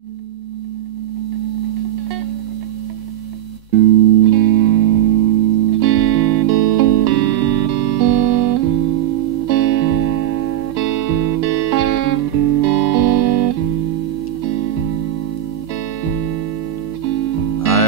I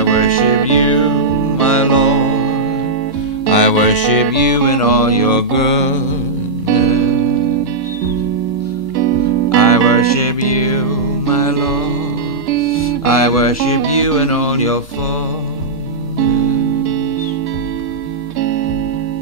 worship you, my Lord. I worship you in all your goodness. I worship you and all your fullness.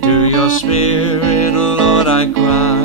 To your spirit, Lord, I cry.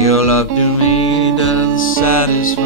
Your love to me does satisfy.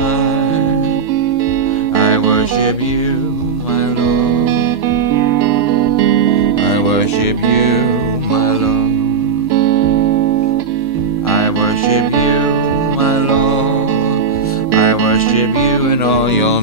I worship you, my Lord.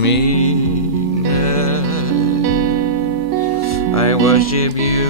Meanness. I worship you,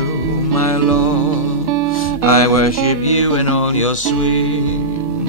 my Lord. I worship you in all your sweetness.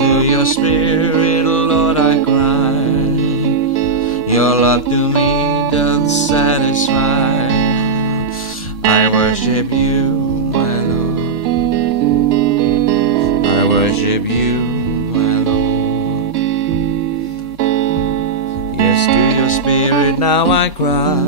To your spirit, Lord, I cry. Your love to me doth satisfy. I worship you, my Lord. I worship you, spirit now I cry.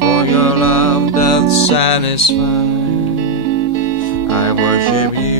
For your love doth satisfy. I worship you.